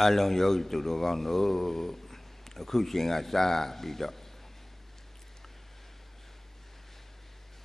အလုံးယောဂီသူတော်ကောင်းတို့အခုရှင်ကစပြီးတော့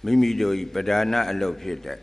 မိမိတို့ဤပဒါနာအလုပ်ဖြစ်တဲ့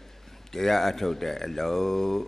တရားအထုတ်တဲ့အလုပ်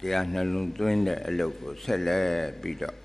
တရားနှလုံးသွင်းတဲ့အလုပ်ကိုဆက်လက်ပြီးတော့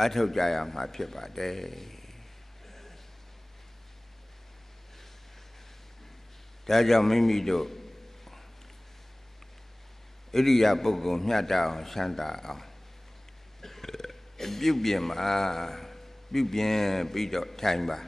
အထုတ်ကြရမှာဖြစ်ပါတယ်ဒါကြောင့်မိမိတို့ဣရိယာပုဂ္ဂိုလ်မျှတအောင်ရှမ်းသာအောင် ပြုပြင်မှာပြုပြင်ပြီးတော့ထိုင်ပါ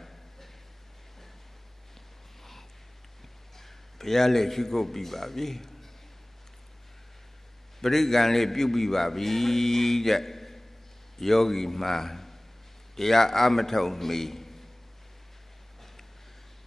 ဘုရားလည်းရှိခိုးပြီးပါပြီပရိကံလေးပြုပြီးပါပြီတဲ့ယောဂီမှာတရားအမထုံမီ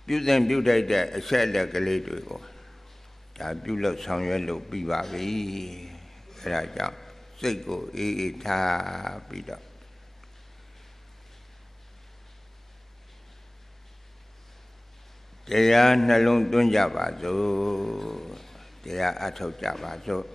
ပြုစဉ်ပြုထိုက်တဲ့အဆက်အလက်ကလေးတွေကိုဒါပြုလို့ဆောင်ရွက်လို့ပြီးပါပြီအဲဒါကြောင့် စိတ်ကိုအေးအေးထားပြီးတော့တရားနှလုံးသွင်းကြပါစို့တရားအထောက်ကြပါစို့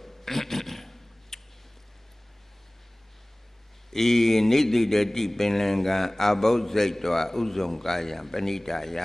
ဤနိတိတတိပင်လင်ကံအဘုဇ္ဇိတ်တောဥဇုံကာယံပဏိတယ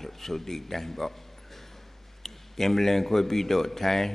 လို့ဆိုသည့်တိုင်ပေါ့ကင်ပလင်ခွေပြီးတော့ထိုင်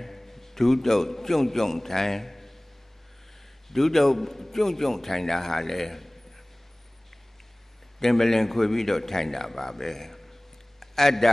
ဒုတုတ်ကြုံကြုံထိုင် ဒုတုတ်ကြုံကြုံထိုင်တာဟာလေကင်ပလင်ခွေပြီးတော့ထိုင်တာပါပဲအတ္တ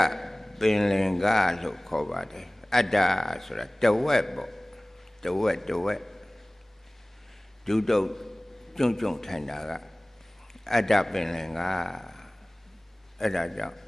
ပင်လင်ကလို့ခေါ်ပါတယ်အတ္တဆိုတာတဝက်ပေါ့တဝက်တဝက်ဒုတုတ်ကြုံကြုံထိုင်တာကအတ္တပင်လင်ကအဲ့ဒါကြောင့်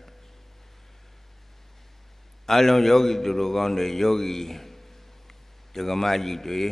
အလုံးယောဂီသူတို့ကောင်းတွေယောဂီဒကမကြီးတွေ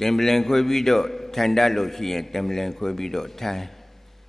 တင်ပလင်ခွေးပြီးတော့ထိုင်တတ်လို့ရှိရင်တင်ပလင်ခွေးပြီးတော့ထိုင်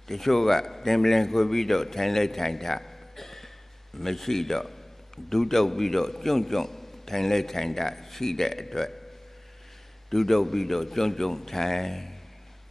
တချို့ကတင်ပလင်ခွေးပြီးတော့ထိုင်လိုက်ထိုင်ထမရှိတော့ဒူးတုပ်ပြီးတော့ကြုံကြုံထိုင်လိုက်ထိုင်တာရှိတဲ့အတွက်ဒူးတုပ်ပြီးတော့ကြုံကြုံထိုင်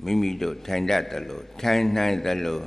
မိမိတို့ထိုင်တတ်တယ်လို့ထိုင်နိုင်တယ်လို့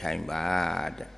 ထိုင်ပါတဲ့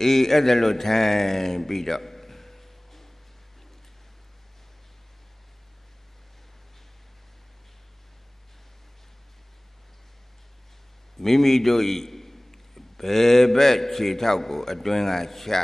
အေးအဲ့ဒါလို့ထိုင်ပြီးတော့ မိမိတို့ဤဘယ်ဘက်ခြေထောက်ကို အတွင်းကရှ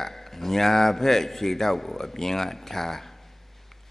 ညာဘက်ခြေထောက်ကို အပြင်ကထား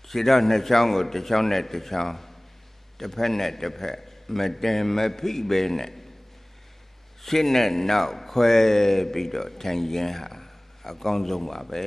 ခြေထောက်နှစ်ချောင်းကိုတစ်ချောင်းနဲ့တစ်ချောင်းတစ်ဖက်နဲ့တစ်ဖက်မတင်မဖိပဲနဲ့ရှင်းနဲ့နောက်ခွဲပြီးတော့ထိုင်ခြင်းဟာအကောင်းဆုံးပါပဲ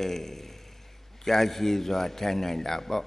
ကြာရှည်စွာထိုင်နိုင်တာပေါ့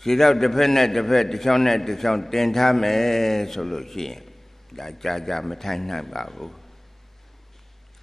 ခြေထောက်တစ်ဖက်နဲ့တစ်ဖက်တစ်ချောင်းနဲ့တစ်ချောင်းတင်ထားမယ်ဆိုလို့ရှိရင် ဒါကြာကြာမထိုင်နိုင်ပါဘူး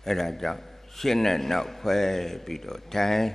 အဲ့ဒါကြောင့်ရှင်းနဲ့နောက်ခွဲပြီးတော့ထိုင်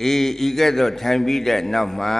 အေးဤကဲ့သို့ထိုင်ပြီးတဲ့နောက်မှာ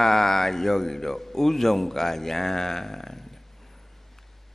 ယောဂီတို့ဥဇုံကာယံ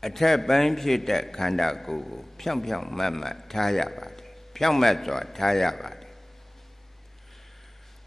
အထက်ပိုင်းဖြစ်တဲ့ခန္ဓာကိုယ်ကိုဖြောင့်ဖြောင့်မတ်မတ်ထားရပါတယ်ဖြောင့်မတ်စွာထားရပါတယ်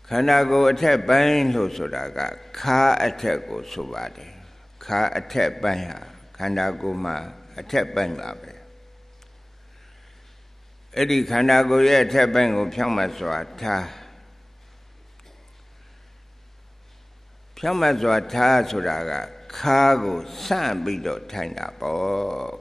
ခန္ဓာကိုယ်အထက်ပိုင်းလို့ဆိုတာကခါအထက်ကိုဆိုပါတယ် ခါအထက်ပိုင်းဟာခန္ဓာကိုယ်မှာအထက်ပိုင်းပါပဲအဲ့ဒီခန္ဓာကိုယ်ရဲ့အထက်ပိုင်းကို ဖြောင့်မတ်စွာထားဖြောင့်မတ်စွာထားဆိုတာကခါကိုဆန့်ပြီးတော့ထိုင်တာပေါ့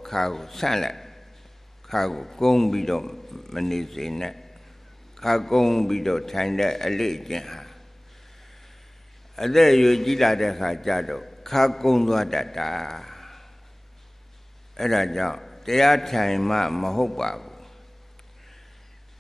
ခါကိုဆန့်လိုက်ခါကိုကုန်းပြီးတော့မနေစေနဲ့ခါကုန်းပြီးတော့ထိုင်တဲ့အလေးကျင့်ဟာအသက်အရွယ်ကြီးလာတဲ့ခါကျတော့ ခါကုန်းသွားတတ်တာအဲ့ဒါကြောင့်တရားထိုင်မှမဟုတ်ပါဘူး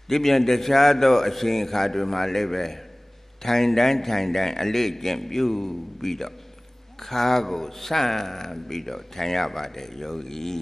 ဒီပြန်တခြားသောအရှင်အခါတွေမှာလည်းပဲထိုင်တိုင်းထိုင်တိုင်းအလေးကျင့်ပြုပြီးတော့ခါကိုဆန့်ပြီးတော့ထိုင်ရပါတယ်ယောဂီ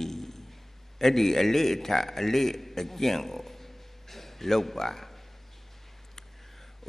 အဲ့ဒီအလေးအထအလေးအကျင့်ကိုလုပ်ပါ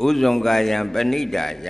ဥဇုံကာယံပဏိတာယ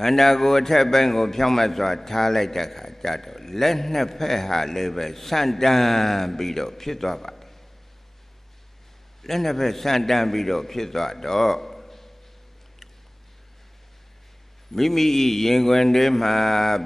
ခန္ဓာကိုယ်အထက်ပိုင်းကို ဖြောင်းမစွာထားလိုက်တဲ့အခါကျတော့လက်နှစ်ဖက်ဟာလည်းပဲဆန့်တန်းပြီးတော့ဖြစ်သွားပါတယ်လက်နှစ်ဖက်ဆန့်တန်းပြီးတော့ဖြစ်သွားတော့မိမိဤရင်ခွင်ထဲမှာ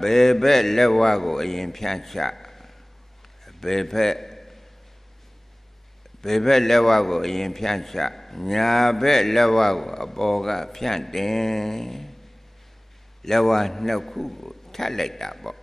ဘယ်ဘက်လက်ဝါးကို အရင်ဖြန့်ချဘယ်ဘက်ဘယ်ဘက်လက်ဝါးကိုအရင်ဖြန့်ချညာဘက်လက်ဝါးကိုအပေါ်ကဖြန့်တင် လက်ဝါးနှစ်ခုကိုထပ်လိုက်တာပေါ့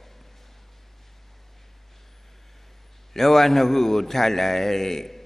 လက်ဝါးနှစ်ခုကိုထပ်လိုက်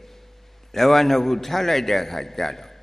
လက်ဝါးနှစ်ခုထပ်လိုက်တဲ့အခါကျတော့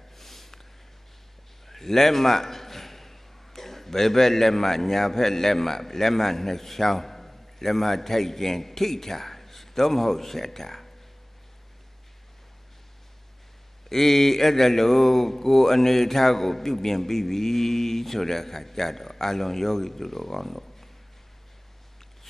လက်မဘယ်ဘက်လက်မညာဘက်လက်မလက်မနှစ်ချောင်းလက်မထိုက်ခြင်းထိတာသို့မဟုတ်ဆက်တာ အေးအဲ့ဒါလို့ကိုအနေထားကို ပြုပြင်ပြီးပြီဆိုတဲ့အခါကြတော့အလုံးယောဂီသူတို့ကောင်းတော့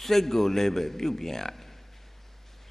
စိတ်ကိုလည်းပဲပြုပြင်ရ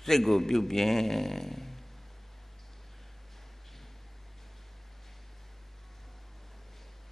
စိတ်ကိုပြုပြင်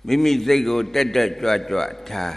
မိမိစိတ်ကိုတက်တက်ကြွကြွထား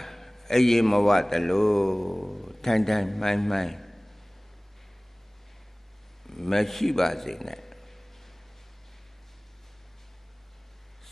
အေးမဝတလို့ထိုင်ထိုင်မှိုင်းမှိုင်းမရှိပါစေနဲ့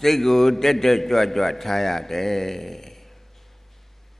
စိတ်ကိုတက်တက်ကြွကြွထားရတယ်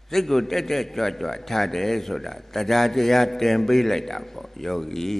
စိတ်ကိုတက်တက်ကြွကြွထားတယ်ဆိုတာတရားတရားတင်ပေးလိုက်တာပေါ့ယောဂီ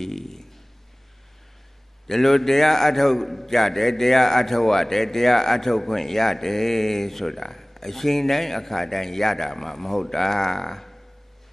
ဒီလိုတရားအထုတ်ကြတယ်တရားအထုတ်ရတယ်တရားအထုတ်ခွင့်ရတယ်ဆိုတာအရှင်တိုင်းအခါတိုင်းရတာမှမဟုတ်တာ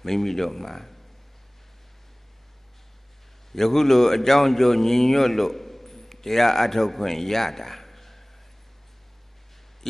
မိမိတို့မှာယခုလိုအကြောင်းကြိုညီညွတ်လို့တရားအထုတ်ခွင့်ရတာ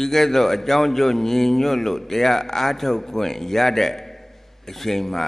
ဤကဲ့သို့အကြောင်းကျိုးညီညွတ်လို့တရားအားထုတ်ခွင့်ရတဲ့အချိန်မှာ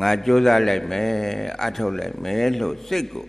ငါကြိုးစားလိုက်မယ်အားထုတ်လိုက်မယ်လို့စိတ်ကို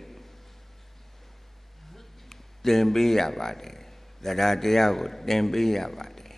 တင်ပေးရပါတယ်တရားတရားကိုတင်ပေးရပါတယ်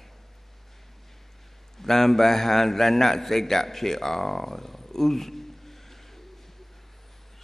တံပဟံသနစိတ်တဖြစ်အောင်ဥ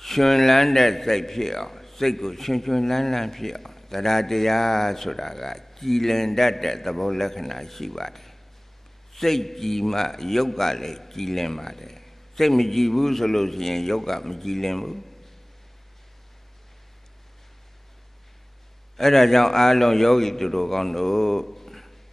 ရှင်လန်းတဲ့စိတ်ဖြစ်အောင်စိတ်ကိုရှင်ရှင်လန်းလန်းဖြစ်အောင် တရားတရားဆိုတာကကြည်လင်တတ်တဲ့သဘောလက္ခဏာရှိပါတယ်စိတ်ကြည်မှယုတ်ကလည်းကြည်လင်ပါတယ်စိတ်မကြည်ဘူးဆိုလို့ရှိရင်ယုတ်ကမကြည်လင်ဘူးအဲ့ဒါကြောင့်အားလုံးယောဂီတို့တို့ကောင်းတို့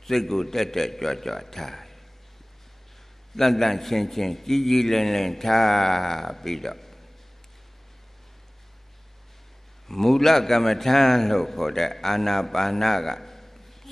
စိတ်ကိုတက်တက်ကြွကြွထားတန်တန်ရှင်းရှင်းကြည်ကြည်လင်လင်ထားပြီးတော့ မူလကမ္မထံလို့ခေါ်တဲ့အာနာပါနက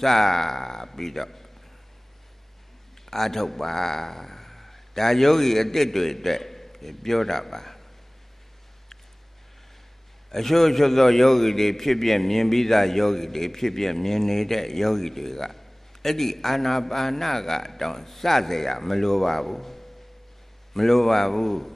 စပြီးတော့အာထုတ်ပါဒါယောဂီအစ်စ်တွေအတွက်ပြောတာပါအချို့ချို့သောယောဂီတွေဖြစ်ပြမြင်ပြီးသားယောဂီတွေဖြစ်ပြမြင်နေတဲ့ယောဂီတွေကအဲ့ဒီအာနာပါနကတောင်စเสียမလိုပါဘူးမလိုပါဘူး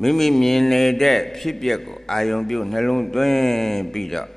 မိမိမြင်နေတဲ့ဖြစ်ပျက်ကိုအာယုံပြုနှလုံးသွင်းပြီးတော့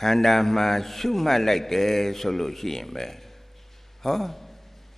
ခန္ဓာမှာရှုမှတ်လိုက်တယ်ဆိုလို့ရှိရင်ပဲဟော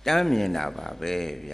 တမ်းမြင်တာပါပဲဗျ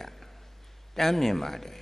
တမ်းမြင်ပါတယ်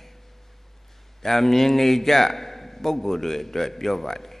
ဒါမြင်နေကြပုဂ္ဂိုလ်တွေအတွက်ပြောပါတယ်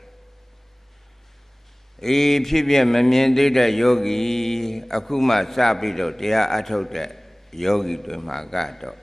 အေးဖြစ်ပြမမြင်သေးတဲ့ယောဂီအခုမှစပြီးတော့တရားအထုတ်တဲ့ယောဂီတွေမှာကတော့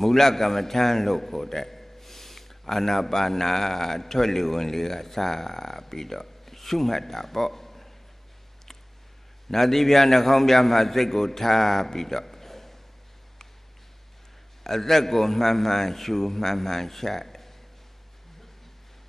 မူလကမ္မထမ်းလို့ခေါ်တဲ့အာနာပါနာထွက်လေဝင်လေးကစပြီးတော့ရှုမှတ်တာပေါ့နာတိပြနှာခေါင်းပြမှာစိတ်ကိုထားပြီးတော့အသက်ကိုမှန်မှန်ရှုမှန်မှန်ရှိုက်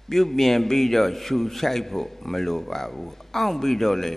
ပြုပြင်ပြီးတော့ရှုရှိုက်ဖို့မလိုပါဘူးအောင့်ပြီးတော့လေ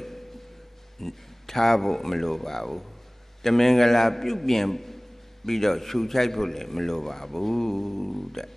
ထားဖို့မလိုပါဘူးတမင်္ဂလာပြုပြင် ပြီးတော့ရှူချိုက်ဖို့လည်းမလိုပါဘူးတဲ့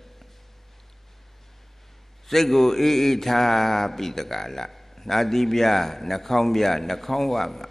စိတ်ကိုအေးအေးထားပြီးတကလားနာတိပြနှာခေါင်းပြနှာခေါင်းဝမှာ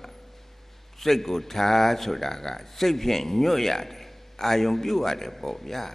စိတ်ကိုထားဆိုတာကစိတ်ဖြင့်ညွတ်ရတယ်အာယုံပြုတ်ရတယ်ပေါ့ဗျာ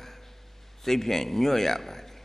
စိတ်ဖြင့်ညွတ်ရပါတယ်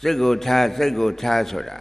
စိတ်ကိုထားစိတ်ကိုထားဆိုတာ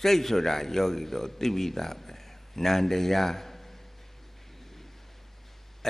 စိတ်ဆိုတာယောဂီတို့သိပြီးသားပဲနန္တရား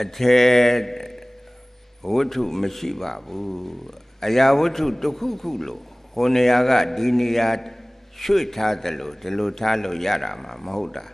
အထေဝတ္ထုမရှိပါဘူးအရာဝတ္ထုတစ်ခုခုလို့ဟိုနေရာကဒီနေရာရွှေ့ထားတယ်လို့ဒီလိုထားလို့ရတာမှမဟုတ်တာ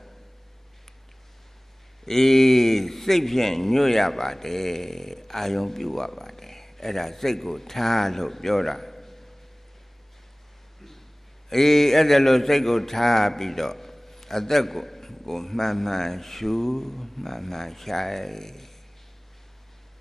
အေးစိတ်ဖြင့်ညွတ်ရပါတယ်အာယုံပြုရပါတယ်အဲ့ဒါစိတ်ကိုထားလို့ပြောတာအေးအဲ့ဒါလို့စိတ်ကိုထားပြီးတော့အသက်ကိုကိုမှန်မှန်ရှုမှန်မှန်ရှိုက်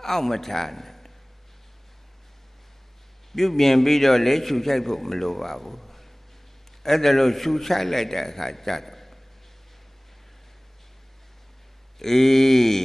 အောက်မထားနဲ့ပပြုပြင်ပြီးတော့လေရှူချိုက်ဖို့မလိုပါဘူးအဲ့ဒါလို့ရှူချိုက်လိုက်တဲ့အခါကျတော့အေး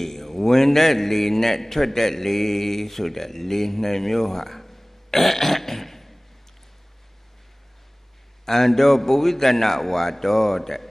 ဝင်တဲ့လေနဲ့ထွက်တဲ့လေဆိုတဲ့လေနှစ်မျိုးဟာအန္တောပုဝိတနာဝါတော်တဲ့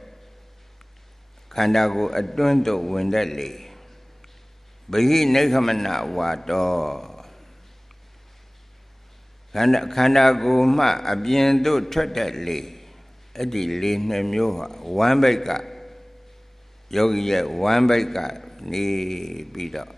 ခန္ဓာကိုယ်အတွင်းသို့ဝင်တဲ့လေ ဘိဟိနိခမနဝါတော်ခန္ဓာခန္ဓာကိုယ်မှအပြင်သို့ထွက်တဲ့လေအဲ့ဒီလေနှစ်မျိုးဟာဝမ်းဘိတ်ကယောဂီရဲ့ဝမ်းဘိတ်ကနေပြီးတော့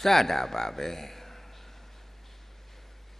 စတာပါပဲ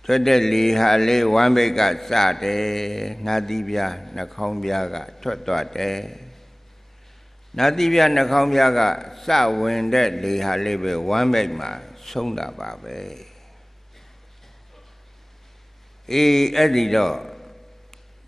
ထွက်တဲ့လေဟာလေဝမ်းဘိတ်ကစတယ်နှာသီးပြားနှာခေါင်းပြားကထွက်သွားတယ် နှာသီးပြားနှာခေါင်းပြားကစဝင်တဲ့လေဟာလေးပဲဝမ်းဘိတ်မှာဆုံးတာပါပဲအေးအဲ့ဒီတော့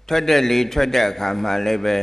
ထွက်တဲ့လေထွက်တဲ့အခါမှာလည်းပဲ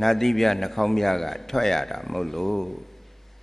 နာသီးပြနှာခေါင်းပြကထွက်ရတာမဟုတ်လို့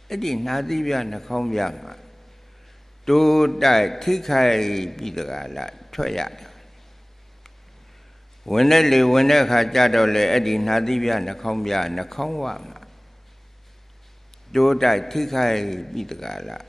အဲ့ဒီနာသီးပြနှာခေါင်းပြမှာတိုးတိုက်ထိခိုက်ပြီးတကလားထွက်ရတယ်ဝင်တဲ့လေဝင်တဲ့အခါကြတော့လေအဲ့ဒီနာသီးပြနှာခေါင်းပြနှာခေါင်းဝမှာ တိုးတိုက်ထိခိုက်ပြီးတကလား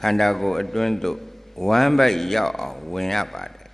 ခန္ဓာကိုယ်အတွင်းသို့ဝမ်းဘက်ရောက်အောင်ဝင်ရပါတယ်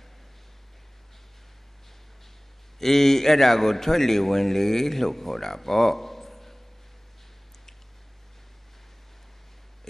အေးအဲ့ဒါကိုထွက်လေဝင်လေလို့ခေါ်တာပေါ့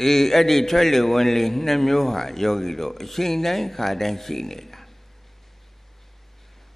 အေးအဲ့ဒီထွက်လေဝင်လေနှစ်မျိုးဟာယောဂီတို့အချိန်တိုင်းခါတိုင်းရှိနေတာ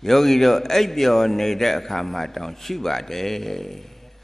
ယောဂီတို့အိပ်ပျော်နေတဲ့အခါမှာတောင်ရှိပါတယ်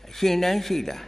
အချိန်တိုင်းရှိတာ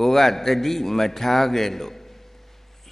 ကိုကတတိမထားခဲ့လို့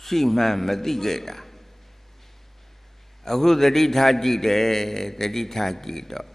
ရှိမှမသိခဲ့တာအခုသတိထားကြည့်တယ်သတိထားကြည့်တော့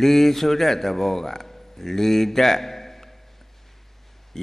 လေဆိုတဲ့သဘောကလေတတ်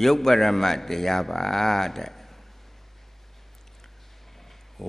ယုတ်ပရမတရားပါတဲ့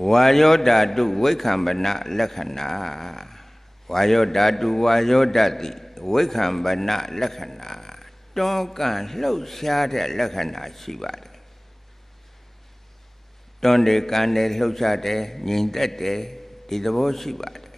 ဝါယောဓာတုဝိခံပနလက္ခဏာဝါယောဓာတုဝါယောဓာတိဝိခံပနလက္ခဏာ တွန်းကန်လှုပ်ရှားတဲ့လက္ခဏာရှိပါတယ်တွန်းတယ်ကန်တယ်လှုပ်ရှားတယ်ငြိမ်သက်တယ်ဒီသဘောရှိပါတယ်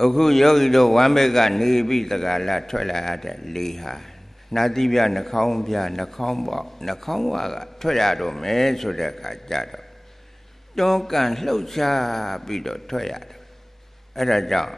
အခုယောဂီတို့ဝမ်းဘက်ကနေပြီးတကလာထွက်လာရတဲ့လေဟာနာတိပြနှာခေါင်းပြနှာခေါင်းပေါက်နှာခေါင်းဝါကထွက်ရတော့မယ်ဆိုတဲ့အခါကျတော့တွန်းကန်လှုပ်ရှားပြီးတော့ထွက်ရတယ်အဲ့ဒါကြောင့်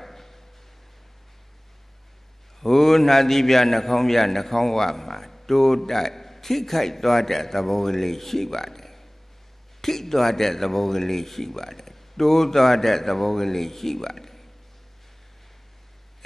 ဟိုနာတိပြနှာခေါင်းပြနှာခေါင်းဝါမှာတိုးတိုက်ထိခိုက်သွားတဲ့သဘောကလေးရှိပါတယ်ထိသွားတဲ့သဘောကလေးရှိပါတယ်တိုးသွားတဲ့သဘောကလေးရှိပါတယ်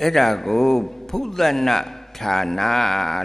အဲ့ဒါကိုဖုဒနာဌာနာ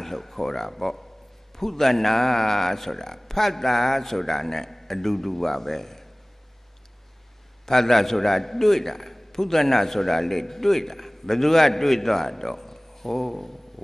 လို့ခေါ်တာပေါ့ဖုဒနာဆိုတာဖတ်တာဆိုတာ ਨੇ အတူတူပါပဲဖတ်တာဆိုတာတွေ့တာဖုဒနာဆိုတာလေတွေ့တာဘယ်သူကတွေ့သွားတော့ ဟို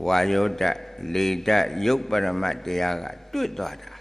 ဝါယောဓာတ်လေဓာတ်ရုပ်ပရမတ်တရားကတွေ့သွားတာ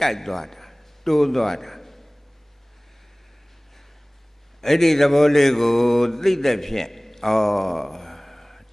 တိုက်သွားတာတိုးသွားတာအဲ့ဒီသဘောလေးကိုသိတဲ့ဖြင့်ဩ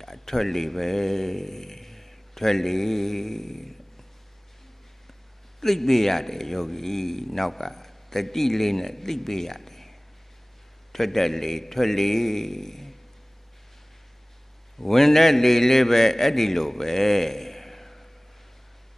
ဒါထွက်လေပဲထွက်လေသိပေးရတယ်ယောဂီနောက်ကတတိလေးနဲ့သိပေးရတယ်ထွက်တဲ့လေထွက်လေ ဝင်တဲ့လေလေးပဲအဲ့ဒီလိုပဲ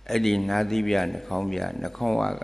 အဲ့ဒီနာသီးပြနှာခေါင်းပြနှာခေါင်းဝါက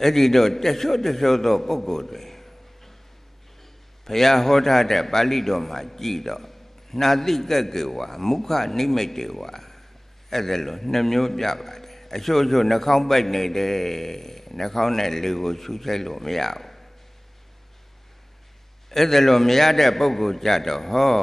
အဲ့ဒီတော့တဆွတ်တဆွတ်သောပုဂ္ဂိုလ်တွေဘုရားဟောထားတဲ့ပါဠိတော်မှာကြည်တော့နာတိကက်ကေဝါမုခနိမိတ်တေဝါအဲ့ဒါလို့နှစ်မျိုးပြပါတယ်အချို့ချို့နှာခေါင်းပိုက်နေတယ်နှာခေါင်းနဲ့လေကိုရှူချိုက်လို့မရဘူး အဲ့ဒါလို့မရတဲ့ပုဂ္ဂိုလ်ကြတော့ဟော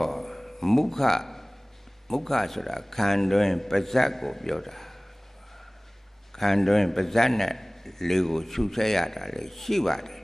မုခမုခဆိုတာခံတွင်ပါဇက်ကိုပြောတာခံတွင်ပါဇက်နဲ့လေကိုရှုဆက်ရတာလေရှိပါတယ်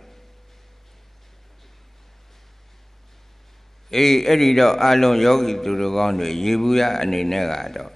အေးအဲ့ဒီတော့အလုံးယောဂီသူတို့ကောင်းတွေရေဘူးရအနေနဲ့ကတော့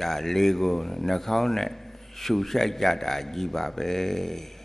ဒါလေကိုနှာခေါင်းနဲ့ရှုဆက်ကြတာကြီးပါပဲ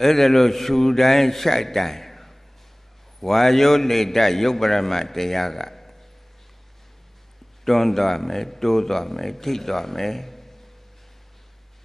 အဲ့ဒါလို့ရှူတိုင်းရှိုက်တိုင်းဝါယောနေတရုပ်ပရမတရားကတွန်းသွားမယ်တိုးသွားမယ်ထိသွားမယ်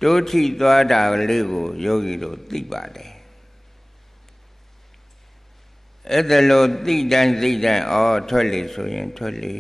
တိုးထိသွားတာလေးကိုယောဂီတို့သိပါတယ်အဲ့ဒါလို့သိတိုင်းသိတိုင်းအော်ထွက်လေဆိုရင်ထွက်လေ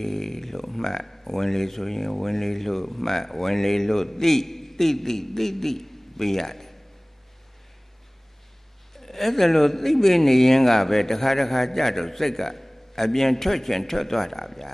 လို့မှတ်ဝင်လေဆိုရင်ဝင်လေလို့မှတ်ဝင်လေလို့သိသိသိသိသိပြရတယ် အဲ့ဒါလို့သိပြနေရင်ကပဲတခါတခါကြတော့စိတ်ကအပြင်ထွက်ချင်ထွက်သွားတာဗျာ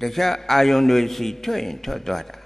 တခြားအာယုန်တွေစီထွက်ရင်ထွက်သွားတာ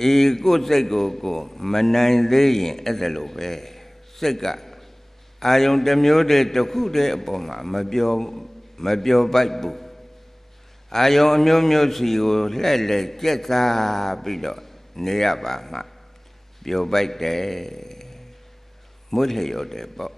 အေးကိုယ်စိတ်ကိုကိုမနိုင်သေးရင်အဲ့ဒါလို့ပဲစိတ်ကအာယုန်တစ်မျိုးတည်းတစ်ခုတည်းအပေါ်မှာမပြောမပြောပိုက်ဘူးအာယုံအမျိုးမျိုးစီကိုလှည့်လှည့်ကြက်စားပြီးတော့နေရပါမှ ပျော်ပိုက်တယ်မွတ်လျော်တယ်ပေါ့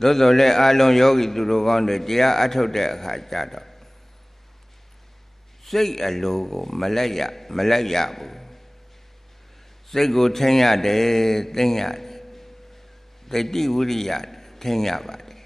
သို့တော်လည်းအာလုံးယောဂီသူတို့ကောင်းတွေတရားအထုတ်တဲ့အခါကျတော့စိတ်အလိုကိုမလက်ရမလက်ရဘူးစိတ်ကိုထင်ရတယ်သိရတယ်တတိဝိရိယထင်ရပါတယ်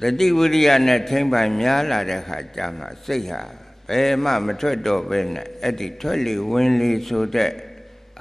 တတိဝိရိယနဲ့ထိမ့်ပိုင်များလာတဲ့ခါကျမှစိတ်ဟာ ဘယ်မှမထွက်တော့ပဲနဲ့အဲ့ဒီထွက်လေဝင်လေဆိုတဲ့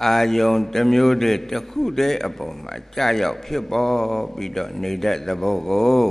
အာယုံတစ်မျိုးတည်းတစ်ခုတည်းအပေါ်မှာကြာရောက်ဖြစ်ပေါ်ပြီးတော့နေတဲ့သဘောကို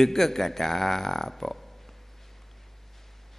ဧကကတာပေါ့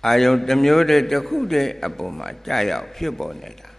အာယုံတစ်မျိုးတည်းတစ်ခုတည်းအပေါ်မှာကြာရောက်ဖြစ်ပေါ်နေတာ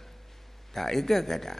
ဒါဧကကတာ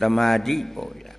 သမာဓိပေါ့ဗျာ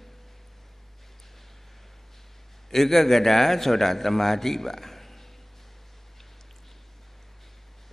ဧကဂတာဆိုတာသမာဓိပါ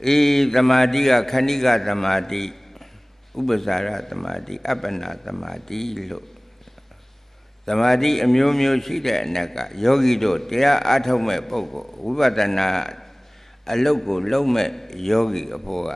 အေးသမာဓိကခဏိကသမာဓိဥပ္ပဇာရသမာဓိအပ္ပနာသမာဓိလို့သမာဓိအမျိုးမျိုးရှိတဲ့အနက်ကယောဂီတို့တရားအားထုတ်မဲ့ပုဂ္ဂိုလ်ဝိပဿနာအလုတ်ကိုလုံးမဲ့ယောဂီအဖို့က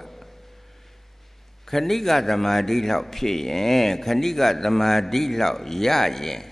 ခဏိကသမာဓိလောက်ဖြစ်ရင်ခဏိကသမာဓိလောက်ရရင်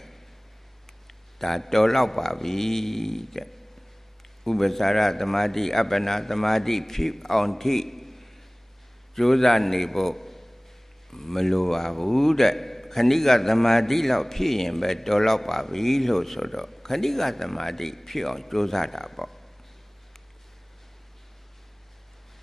ဒါတော်လောက်ပါပြီတဲ့ ဥပ္ပစာရသမာဓိအပ္ပနာသမာဓိဖြစ်အောင်ထိကြိုးစားနေဖို့မလိုပါဘူးတဲ့ခဏိကသမာဓိလောက်ဖြစ်ရင်ပဲတော်လောက်ပါပြီလို့ဆိုတော့ခဏိကသမာဓိဖြစ်အောင်ကြိုးစားတာပေါ့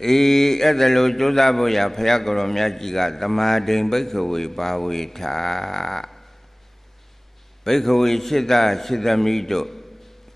အေးအဲ့ဒါလို့ကြိုးစားဖို့ရဘုရားကိုရောမြတ်ကြီးကသမာဓိဘိက္ခဝေပါဝေထာဘိက္ခဝေစိတ္တစိတ္တမိတို့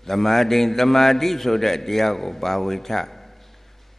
သမာဓိသမာဓိဆိုတဲ့တရားကိုပါဝေထ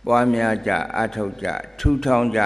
ပွားများကြအထောက်ကြထူထောင်ကြ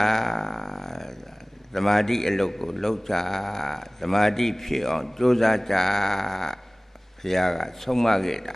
သမာဓိအလုပ်ကိုလုပ်ကြသမာဓိဖြစ်အောင်ကြိုးစားကြဘုရားကဆုံးမခဲ့တာ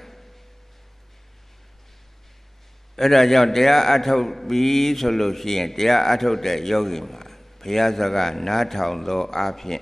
အဲ့ဒါကြောင့်တရားအထုတ်ပြီးဆိုလို့ရှိရင်တရားအထုတ်တဲ့ယောဂီမှာဘုရားစကားနားထောင်သောအဖြစ်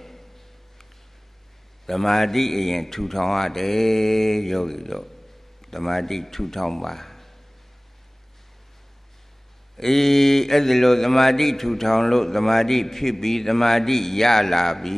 သမာဓိအရင်ထူထောင်ရတယ်ယောဂီတို့သမာဓိထူထောင်ပါအေးအဲ့ဒီလိုသမာဓိထူထောင်လို့သမာဓိဖြစ်ပြီးသမာဓိရလာပြီ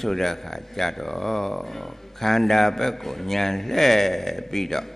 ဆိုတဲ့အခါကြတော့ခန္ဓာဘက်ကိုညံလှဲ့ပြီးတော့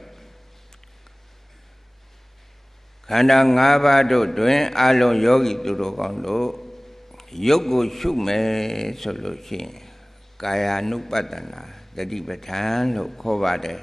ခန္ဓာ၅ပါးတို့တွင်အလုံးယောဂီသူတို့ကောင်းတို့ရုပ်ကိုရှုမယ်ဆိုလို့ရှိရင် ကာယ ानु ပတ္တနာတတိပဋ္ဌာန်လို့ခေါ်ပါတယ်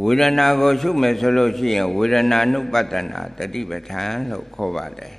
ဝေဒနာကိုရှုမယ်ဆိုလို့ရှိရင်ဝေဒနာ ानु ပတ္တနာတတိပဋ္ဌာန်လို့ခေါ်ပါတယ်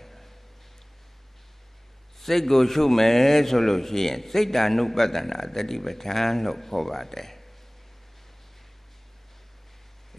စိတ်ကိုရှုမယ်ဆိုလို့ရှိရင်စိတ်တ ानु ပတ္တနာတတိပဋ္ဌာန်လို့ခေါ်ပါတယ်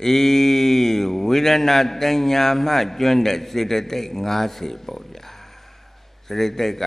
အေးဝေဒနာတညာမှကျွန်းတဲ့စေတသိက်50ပေါ့ဗျာ စရိတ်တိတ်က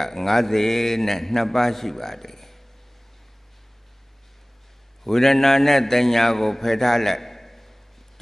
90နဲ့2ပါးရှိပါတယ်ဝေဒနာနဲ့တညာကိုဖယ်ထားလိုက်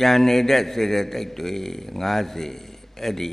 ကြံနေတဲ့စေတသိက်တွေ90အဲ့ဒီ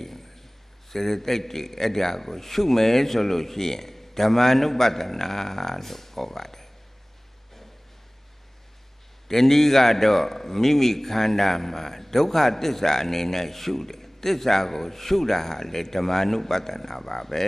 စေတသိက်တွေအဲ့ဒါကိုရှုမယ်ဆိုလို့ရှိရင်ဓမ္မာနုပဒနာလို့ခေါ်ပါတယ်တဏီကတော့မိမိခန္ဓာမှာဒုက္ခသစ္စာအနေနဲ့ရှုတယ် သစ္စာကို ရှုတာဟာလေဓမ္မာနုပတနာပါပဲ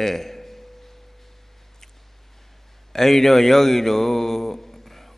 အဲဒီတော့ယောဂီတို့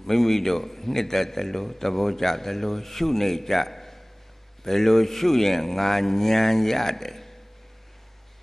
မိမိတို့နှစ်သက်သလိုသဘောကျသလိုရှုနေကြဘယ်လိုရှုရင်ငါညံရတယ်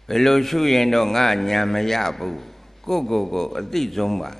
ဘယ်လိုရှုရင်တော့ငါညံမရဘူးကိုကိုကိုအသိဆုံးပါ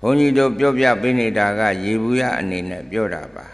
ဘဘုန်းကြီးတို့ပြောပြပေးနေတာက ရေဘူးရအနေနဲ့ပြောတာပါ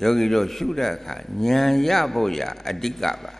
ယောဂီတို့ရှုတဲ့အခါဉာဏ်ရဖို့ရအဓိကပါ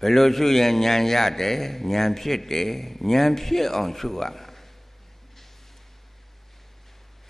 ဘယ်လိုရှုရင်ဉာဏ်ရတယ်ဉာဏ်ဖြစ်တယ်ဉာဏ်ဖြစ်အောင်ရှုရမှာ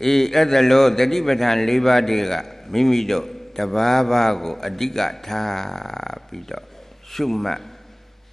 အေးအဲ့ဒါလို့တတိပဋ္ဌာန်၄ပါးတည်းကမိမိတို့တဘာဘာကိုအဓိကထားပြီးတော့ရှုမှတ်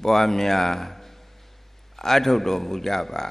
ပွားများအထုတ်တော်မူကြပါ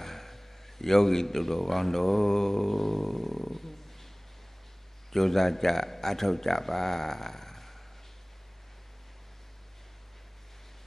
ယောဂီသူတို့ကောင်းတို့ ကြိုးစားကြအထုတ်ကြပါ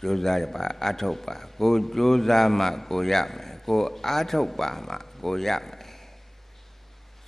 ကြိုးစားပါအထုတ်ပါ ကိုကြိုးစားမှကိုရမယ်ကိုအထုတ်ပါမှကိုရမယ်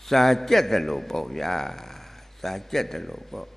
စာကြက်တယ်လို့ပေါ့ဗျာစာကြက်တယ်လို့ပေါ့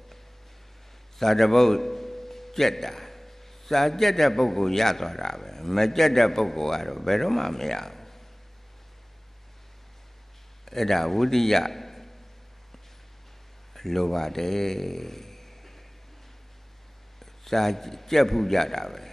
စာတပုတ်ကြက်တာစာကြက်တဲ့ပုဂ္ဂိုလ်ရသွားတာပဲမကြက်တဲ့ပုဂ္ဂိုလ်ကတော့ဘယ်တော့မှမရဘူးအဲ့ဒါဝိရိယ လိုပါတယ်စာကြက်ဖူးကြတာပဲ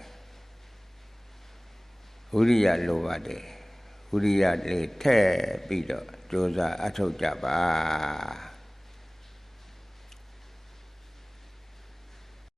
ဝိရိယလိုပါတယ်ဝိရိယလေးထည့်ပြီးတော့ကြိုးစားအထောက်ကြပါ